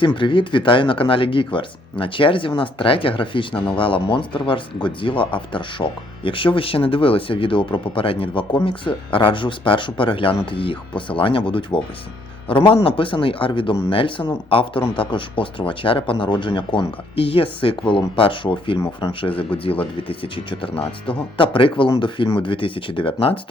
Всім привіт! Вітаю на каналі Geekverse. На черзі в нас третя графічна новела Monsterverse Godzilla Aftershock. Якщо ви ще не дивилися відео про попередні два комікси, раджу спершу переглянути їх. Посилання будуть в описі. Роман написаний Арвідом Нельсоном, автором також Острова Черепа Народження Конга, і є сиквелом першого фільму франшизи Godzilla 2014 та приквелом до фільму 2019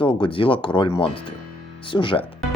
Godzilla Король монстрів. Сюжет.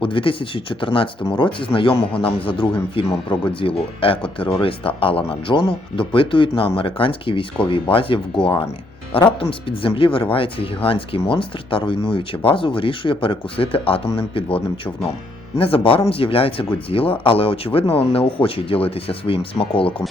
У 2014 році знайомого нам за другим фільмом про Годзілу екотерориста Алана Джону допитують на американській військовій базі в Гуамі. Раптом з-під землі виривається гігантський монстр та, руйнуючи базу, вирішує перекусити атомним підводним човном. Незабаром з'являється Годзіла, але очевидно неохоче ділитися своїм смаколиком.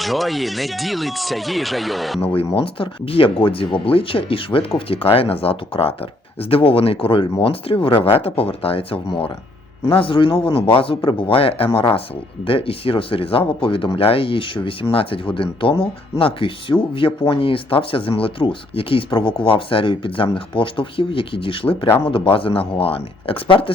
Джої не ділиться їжею. Новий монстр б'є Годзі в обличчя і швидко втікає назад у кратер. Здивований король монстрів реве та повертається в море. На зруйновану базу прибуває Ема Рассел, де Ісіро Серізава повідомляє їй, що 18 годин тому на Кюсю в Японії стався землетрус, який спровокував серію підземних поштовхів, які дійшли прямо до бази на Гуамі. Експерти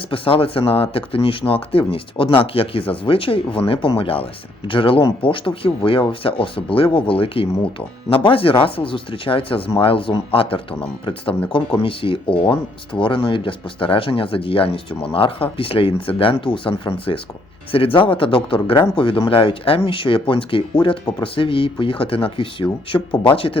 списали це на тектонічну активність, однак, як і зазвичай, вони помилялися. Джерелом поштовхів виявився особливо великий муто. На базі Рассел зустрічається з Майлзом Атертоном, представником комісії ООН, створеної для спостереження за діяльністю монарха після інциденту у Сан-Франциско. Серідзава та доктор Грем повідомляють Еммі, що японський уряд попросив її поїхати на Кюсю, щоб побачити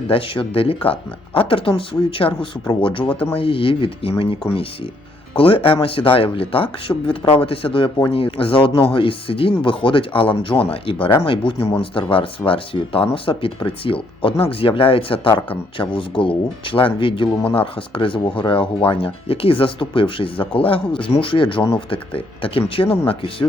дещо делікатне. Атертон, в свою чергу, супроводжуватиме її від імені комісії. Коли Ема сідає в літак, щоб відправитися до Японії, за одного із сидінь виходить Алан Джона і бере майбутню Monsterverse версію Таноса під приціл. Однак з'являється Таркан Чавузголу, член відділу монарха з кризового реагування, який, заступившись за колегу, змушує Джону втекти. Таким чином на Кюсю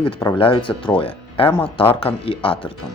відправляються троє: Ема, Таркан і Атертон.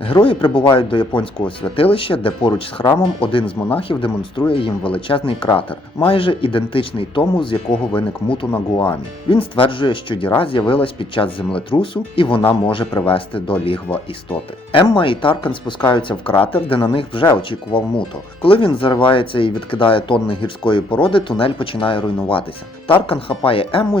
Герої прибувають до японського святилища, де поруч з храмом один з монахів демонструє їм величезний кратер, майже ідентичний тому, з якого виник муто на Гуамі. Він стверджує, що діра з'явилась під час землетрусу і вона може привести до лігва істоти. Емма і Таркан спускаються в кратер, де на них вже очікував муто. Коли він заривається і відкидає тонни гірської породи, тунель починає руйнуватися. Таркан хапає Емму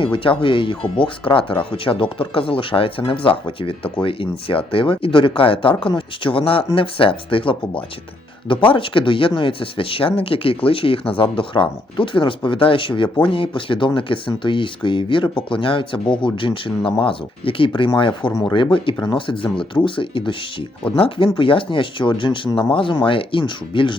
і витягує їх обох з кратера, хоча докторка залишається не в захваті від такої ініціативи і дорікає Таркану, що вона не все встигла побачити. До парочки доєднується священник, який кличе їх назад до храму. Тут він розповідає, що в Японії послідовники синтоїстської віри поклоняються богу Джинчин Намазу, який приймає форму риби і приносить землетруси і дощі. Однак він пояснює, що Джинчин Намазу має іншу, більш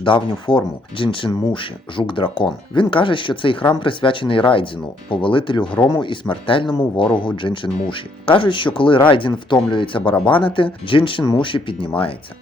давню форму Джинчин Муші, жук дракон. Він каже, що цей храм присвячений Райдзіну, повелителю грому і смертельному ворогу Джинчин Муші. Кажуть, що коли Райдзін втомлюється барабанити, Джинчин Муші піднімається.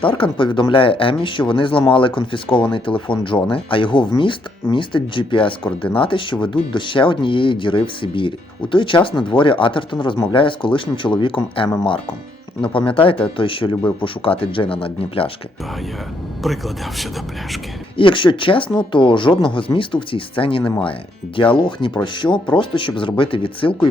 Таркан повідомляє Еммі, що вони зламали конфіскований телефон Джони, а його вміст містить GPS-координати, що ведуть до ще однієї діри в Сибірі. У той час на дворі Атертон розмовляє з колишнім чоловіком Еми Марком. Ну пам'ятаєте той, що любив пошукати Джина на дні пляшки? А я прикладався до пляшки. І якщо чесно, то жодного змісту в цій сцені немає. Діалог ні про що, просто щоб зробити відсилку і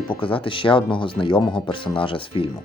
показати ще одного знайомого персонажа з фільму.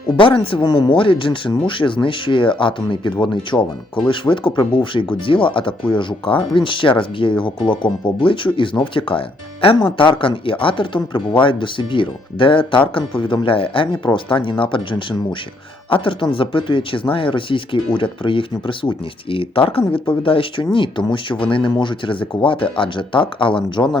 У Баренцевому морі Джиншин Муші знищує атомний підводний човен. Коли швидко прибувший Годзіла атакує жука, він ще раз б'є його кулаком по обличчю і знов тікає. Емма, Таркан і Атертон прибувають до Сибіру, де Таркан повідомляє Емі про останній напад Джиншин Муші. Атертон запитує, чи знає російський уряд про їхню присутність, і Таркан відповідає, що ні, тому що вони не можуть ризикувати, адже так Алан Джона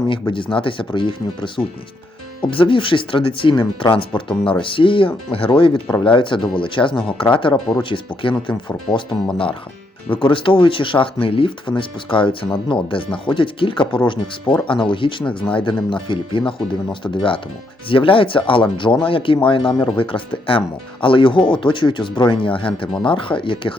міг би дізнатися про їхню присутність. Обзавівшись традиційним транспортом на Росії, герої відправляються до величезного кратера поруч із покинутим форпостом монарха. Використовуючи шахтний ліфт, вони спускаються на дно, де знаходять кілька порожніх спор, аналогічних знайденим на Філіппінах у 99-му. З'являється Алан Джона, який має намір викрасти Емму, але його оточують озброєні агенти монарха, яких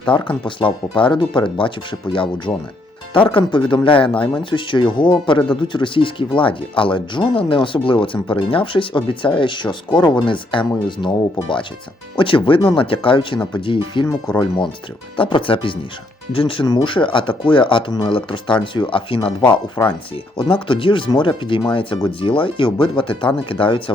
Таркан послав попереду, передбачивши появу Джони. Таркан повідомляє найманцю, що його передадуть російській владі, але Джона, не особливо цим перейнявшись, обіцяє, що скоро вони з Емою знову побачаться. Очевидно, натякаючи на події фільму Король монстрів. Та про це пізніше. Джиншин Муши атакує атомну електростанцію Афіна 2 у Франції. Однак тоді ж з моря підіймається Годзіла, і обидва титани кидаються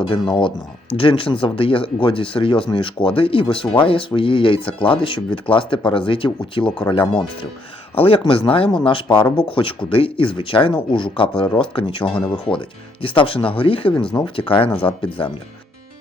один на одного. Джиншин завдає Годі серйозної шкоди і висуває свої яйцеклади, щоб відкласти паразитів у тіло короля монстрів. Але як ми знаємо, наш парубок хоч куди, і звичайно у жука переростка нічого не виходить. Діставши на горіхи, він знов втікає назад під землю.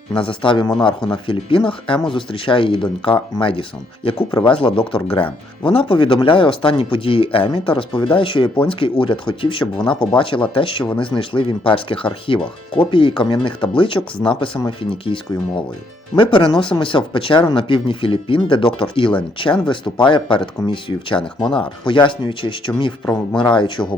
На заставі монарху на Філіппінах Емо зустрічає її донька Медісон, яку привезла доктор Грем. Вона повідомляє останні події Емі та розповідає, що японський уряд хотів, щоб вона побачила те, що вони знайшли в імперських архівах копії кам'яних табличок з написами фінікійською мовою. Ми переносимося в печеру на півдні Філіппін, де доктор Ілен Чен виступає перед комісією вчених монарх, пояснюючи, що міф про вмираючого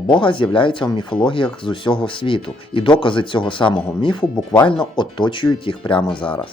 бога з'являється в міфологіях з усього світу, і докази цього самого міфу буквально оточують їх прямо зараз.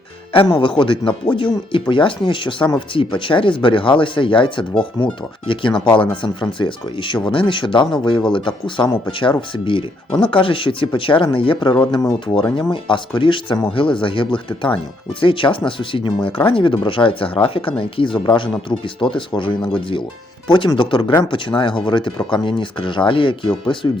Емма виходить на подіум і пояснює, що саме в цій печері зберігалися яйця двох муто, які напали на Сан-Франциско, і що вони нещодавно виявили таку саму печеру в Сибірі. Вона каже, що ці печери не є природними утвореннями, а скоріш це могили загиблих титанів. У цей час на сусідньому екрані відображається графіка, на якій зображено труп істоти, схожої на Годзілу. Потім доктор Грем починає говорити про кам'яні скрижалі, які описують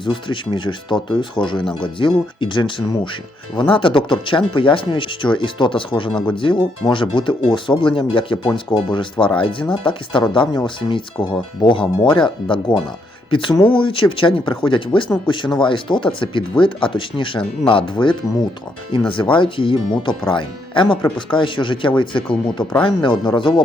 зустріч між істотою, схожою на Годзілу, і Джиншин Муші. Вона та доктор Чен пояснюють, що істота, схожа на Годзілу, може бути уособленням як японського божества Райдзіна, так і стародавнього семітського бога моря Дагона. Підсумовуючи, вчені приходять висновку, що нова істота це підвид, а точніше надвид Муто, і називають її Муто Прайм. Ема припускає, що життєвий цикл Муто Прайм неодноразово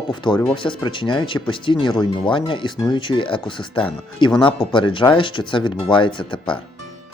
повторювався, спричиняючи постійні руйнування існуючої екосистеми, і вона попереджає, що це відбувається тепер.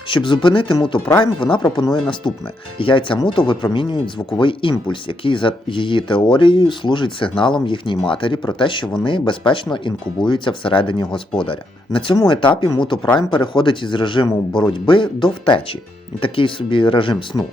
Щоб зупинити Муто Прайм, вона пропонує наступне: яйця Муто випромінюють звуковий імпульс, який за її теорією служить сигналом їхній матері про те, що вони безпечно інкубуються всередині господаря. На цьому етапі Муто Прайм переходить із режиму боротьби до втечі, такий собі режим сну.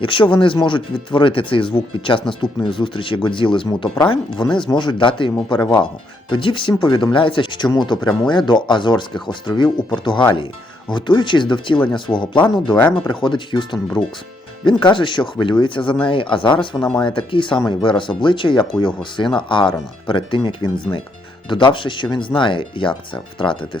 Якщо вони зможуть відтворити цей звук під час наступної зустрічі Годзіли з Муто Прайм, вони зможуть дати йому перевагу. Тоді всім повідомляється, що Муто прямує до Азорських островів у Португалії. Готуючись до втілення свого плану, до Еми приходить Х'юстон Брукс. Він каже, що хвилюється за неї, а зараз вона має такий самий вираз обличчя, як у його сина Аарона, перед тим як він зник, додавши, що він знає, як це втратити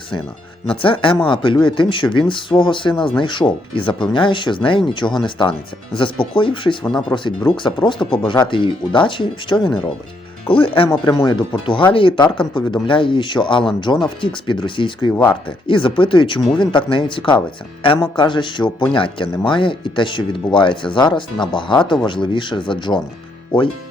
сина. На це Ема апелює тим, що він свого сина знайшов, і запевняє, що з нею нічого не станеться. Заспокоївшись, вона просить Брукса просто побажати їй удачі, що він і робить. Коли Ема прямує до Португалії, Таркан повідомляє їй, що Алан Джона втік з під російської варти, і запитує, чому він так нею цікавиться. Ема каже, що поняття немає, і те, що відбувається зараз, набагато важливіше за Джона. Ой,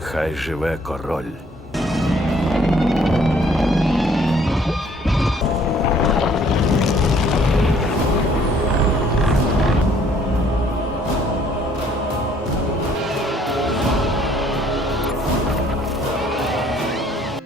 Хай живе король.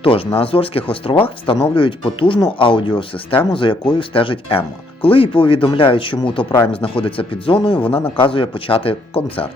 Тож на Азорських островах встановлюють потужну аудіосистему, за якою стежить Емма. Коли їй повідомляють, що Муто Прайм знаходиться під зоною, вона наказує почати концерт.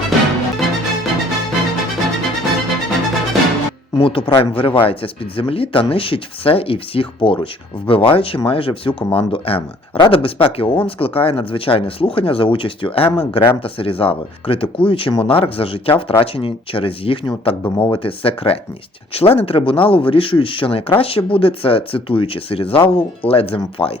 Прайм виривається з-під землі та нищить все і всіх поруч, вбиваючи майже всю команду Еми. Рада безпеки ООН скликає надзвичайне слухання за участю Еми, Грем та Серізави, критикуючи монарх за життя, втрачені через їхню, так би мовити, секретність. Члени трибуналу вирішують, що найкраще буде це цитуючи Серізаву «Let them fight».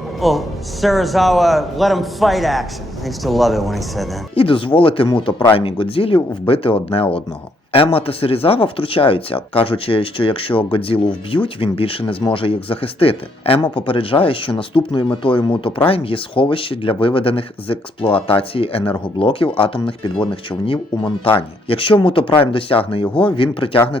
Well, Sarazawa let him fight action. I used to love it when he said that. і дозволити Муто Прайм і Годзілі вбити одне одного. Ема та Серізава втручаються, кажучи, що якщо Годзілу вб'ють, він більше не зможе їх захистити. Ема попереджає, що наступною метою Муто Прайм є сховище для виведених з експлуатації енергоблоків атомних підводних човнів у Монтані. Якщо Муто Прайм досягне його, він притягне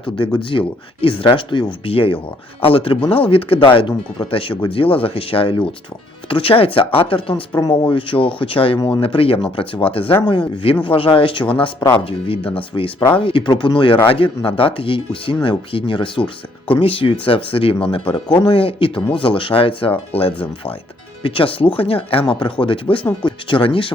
туди Годзілу і, зрештою, вб'є його. Але трибунал відкидає думку про те, що Годзіла захищає людство. Втручається Атертон з промовою, що, хоча йому неприємно працювати з Емою, він вважає, що вона справді віддана своїй справі і пропонує раді надати їй усі необхідні ресурси. Комісію це все рівно не переконує і тому залишається Let them fight. Під час слухання Ема приходить висновку, що раніше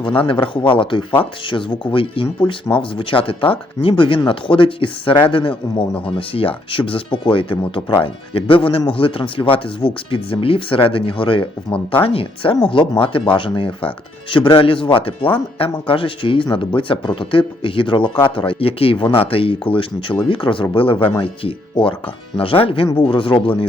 вона не врахувала той факт, що звуковий імпульс мав звучати так, ніби він надходить із середини умовного носія, щоб заспокоїти Мотопрайм. Якби вони могли транслювати звук з-під землі всередині гори в Монтані, це могло б мати бажаний ефект. Щоб реалізувати план, Ема каже, що їй знадобиться прототип гідролокатора, який вона та її колишній чоловік розробили в MIT – Орка. На жаль, він був розроблений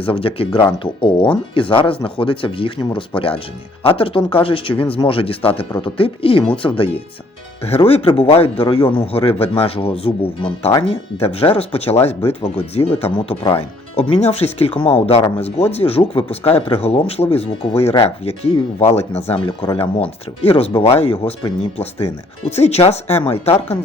завдяки гранту ООН і зараз знаходиться в їхньому розпорядженні. Атертон каже, що він зможе дістати прототип, і йому це вдається. Герої прибувають до району гори ведмежого зубу в Монтані, де вже розпочалась битва Годзіли та Мотопрайм. Обмінявшись кількома ударами з Годзі, жук випускає приголомшливий звуковий рев, який валить на землю короля монстрів і розбиває його спинні пластини. У цей час Ема і Таркан,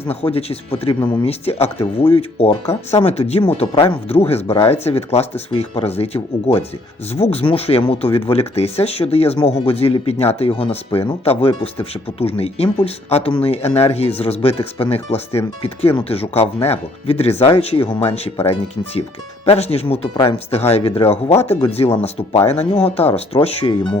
знаходячись в потрібному місці, активують орка. Саме тоді Мотопрайм вдруге збирається відкласти своїх паразитів у Годзі. Звук змушує Муто відволіктися, що дає змогу Годзілі підняти його на спину та, випустивши потужний імпульс атомної енергії з розбитих спинних пластин, підкинути жука в небо, відрізаючи його менші передні кінцівки. Перш ніж Мутопрайм встигає відреагувати, Годзіла наступає на нього та розтрощує йому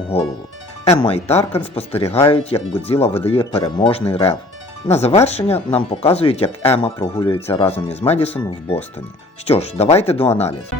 голову. Емма і Таркан спостерігають, як Годзіла видає переможний рев. На завершення нам показують, як Ема прогулюється разом із Медісон в Бостоні. Що ж, давайте до аналізу.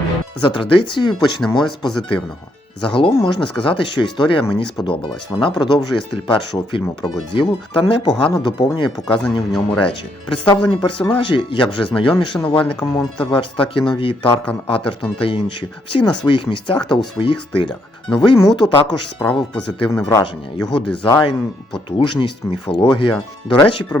За традицією почнемо з позитивного. Загалом можна сказати, що історія мені сподобалась. Вона продовжує стиль першого фільму про Годзілу та непогано доповнює показані в ньому речі. Представлені персонажі, як вже знайомі шанувальникам Monsterverse, так і нові Таркан, Атертон та інші, всі на своїх місцях та у своїх стилях. Новий Муто також справив позитивне враження: його дизайн, потужність, міфологія. До речі, про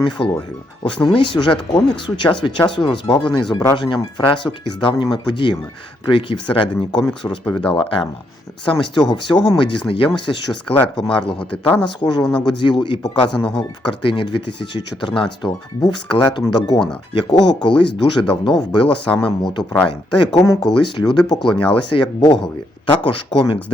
міфологію. Основний сюжет коміксу час від часу розбавлений зображенням фресок із давніми подіями, про які всередині коміксу розповідала Емма. Саме з цього всього ми дізнаємося, що скелет померлого титана, схожого на Годзілу і показаного в картині 2014-го, був скелетом Дагона, якого колись дуже давно вбила саме Мото Прайм, та якому колись люди поклонялися як богові. Також комікс,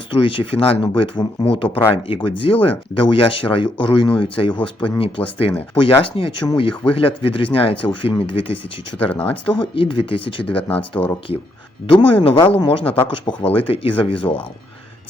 демонструючи фінальну битву Муто Прайм і Годзіли, де у ящера руйнуються його спинні пластини, пояснює, чому їх вигляд відрізняється у фільмі 2014 і 2019 років. Думаю, новелу можна також похвалити і за візуал.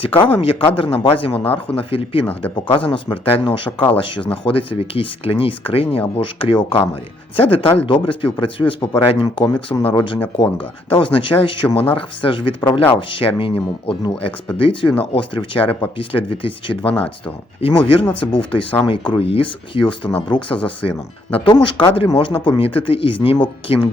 Цікавим є кадр на базі монарху на Філіппінах, де показано смертельного шакала, що знаходиться в якійсь скляній скрині або ж кріокамері. Ця деталь добре співпрацює з попереднім коміксом народження Конга та означає, що монарх все ж відправляв ще мінімум одну експедицію на острів Черепа після 2012-го. Ймовірно, це був той самий круїз Х'юстона Брукса за сином. На тому ж кадрі можна помітити і знімок Кінг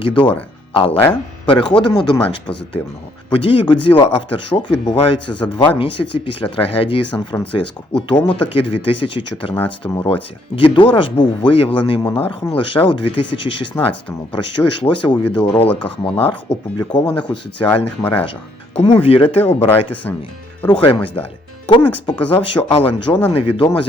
Гідоре. Але переходимо до менш позитивного. Події Godzilla Aftershock відбуваються за два місяці після трагедії Сан-Франциско, у тому таки 2014 році. Гідора ж був виявлений монархом лише у 2016-му, про що йшлося у відеороликах Монарх, опублікованих у соціальних мережах. Кому вірите, обирайте самі. Рухаємось далі. Комікс показав, що Алан Джона невідомо з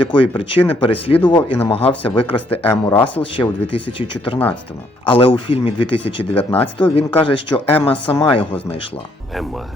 якої причини переслідував і намагався викрасти Ему Рассел ще у 2014-му. Але у фільмі 2019-го він каже, що Ема сама його знайшла. Емма,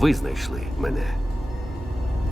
ви знайшли мене.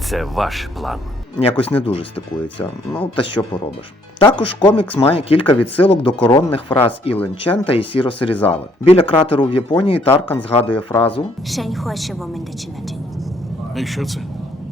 Це ваш план. Якось не дуже стикується. Ну та що поробиш. Також комікс має кілька відсилок до коронних фраз Ілен Чен та Ісіро Серізави. Біля кратеру в Японії Таркан згадує фразу 神 хоче. І що це?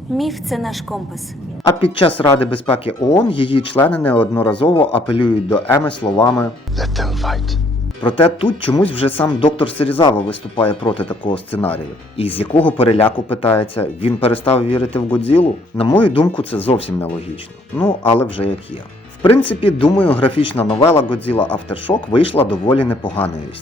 Міф це наш компас. А під час Ради безпеки ООН її члени неодноразово апелюють до Еми словами Let them fight. Проте тут чомусь вже сам доктор Серізава виступає проти такого сценарію. І з якого переляку питається, він перестав вірити в Годзілу? На мою думку, це зовсім нелогічно. Ну, але вже як є. В принципі, думаю, графічна новела Godzilla Aftershock вийшла доволі непоганою, з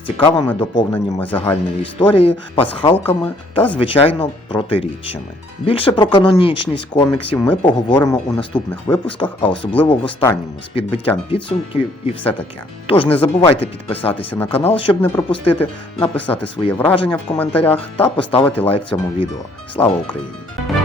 цікавими доповненнями загальної історії, пасхалками та, звичайно, протиріччями. Більше про канонічність коміксів ми поговоримо у наступних випусках, а особливо в останньому, з підбиттям підсумків і все таке. Тож не забувайте підписатися на канал, щоб не пропустити, написати своє враження в коментарях та поставити лайк цьому відео. Слава Україні!